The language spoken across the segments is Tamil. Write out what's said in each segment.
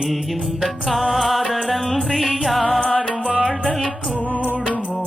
மண்ணில் இந்த காதலன்றி யாரும் வாழ்தல் கூடுமோ?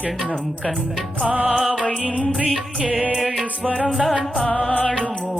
எண்ணம் கண்ணு பாவையின்றி ஏழு ஸ்வரம்தான் பாடுமோ?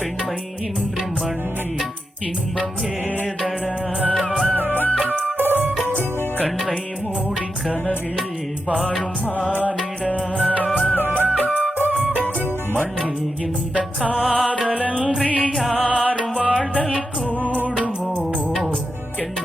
பெண்மை இன்றி மண்ணில் இன்பம் ஏதடா? கண்ணை மூடி கனவில் வாழும் மானிடா? மண்ணில் இந்த காதலன்றி யார்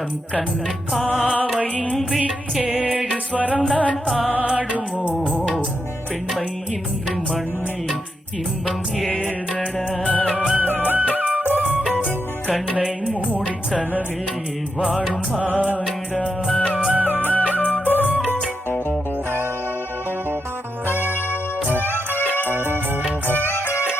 நம் கண்ணு பாவையின்றி கேடு ஸ்வரம்தான் ஆடுமோ பெண்மை இன்றி மண்ணில் இன்பம் ஏதடா? கண்ணை மூடி கனவில் வாழும்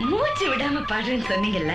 மூச்சு விடாம பாடுறேன்னு சொன்னீங்கல்ல?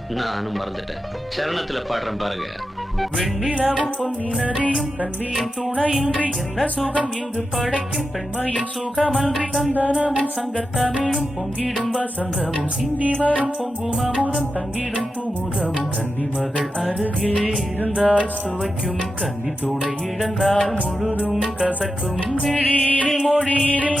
நானும் மறந்துட்டேன். சரணத்துல பாடுறேன் பாருங்க. வெண்ணிலவும் பொன்னினதியும் கண்ணியின் துணையின்றி என்ன சுகம்? இங்கு படைக்கும் பெண்மையின் சுகமன்றி கந்தனமும் சங்கத்தமிழும் பொங்கிடும் வசந்தமும் சிந்தி வரும் பொங்கும் அமுதம் தங்கிடும் குமுதமும் கன்னி மகள் அருகில் இருந்தால் சுவைக்கும் கன்னி துணை இழந்தால் முழுதும் கசக்கும். விழியினில் மொழியினில்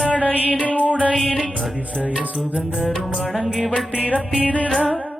நடையினில் உடையினில் அதிசய சுகந்தரும் அடங்கிவள் பிறப்பிதுதான்.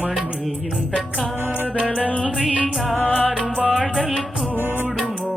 மணி இந்த காதலன்றி யாரும் வாழ்தல் கூடுமோ?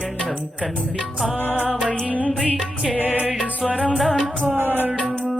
எண்ணம் கண்டி பாவையின்றி ஏழு ஸ்வரம்தான் பாடுமோ?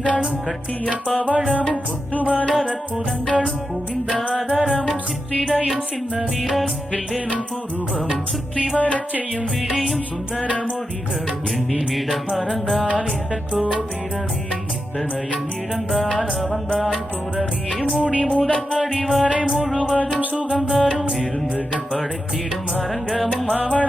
ரத்தினங்களும் கட்டிய பவழமும் புத்துமலர் அற்புதங்களும் குவிந்தாதரமும் சிற்றிடையும் சின்ன வீரர் வில்லேனும் புருவமும் சுற்றி வரச் செய்யும் விழியும் சுந்தர மொழிகளும். எண்ணிவிட மறந்தால் எதற்கோ பிறவி இத்தனையும் இழந்தால் அவன்தான் துறவி. முடி முதல் அடிவரை முழுவதும் சுகம் தரும். விருந்துகள் படைத்திடும் அரங்கமும் அவள்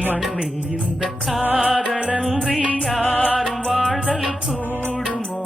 மண்ணி இந்த காதலன்றி யாரும் வாழ்தல் கூடுமோ?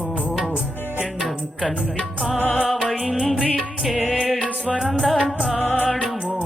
எண்ணம் கண்ணி பாவையின்றி கேடு ஸ்வரந்தான் பாடுமோ?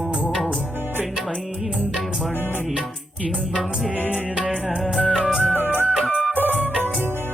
பெண்மை இன்றி மண்ணில் இன்பம் ஏதடா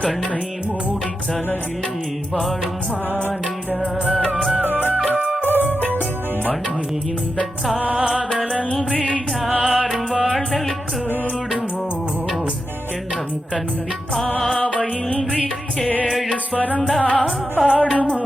கண்ணை மூடி கனவில் வாழும் மானிடா. மண்ணில் இந்த காதலன்றி எண்ணம் கண்ணி பாவையின்றி ஏழு ஸ்வரந்தான் பாடுமோ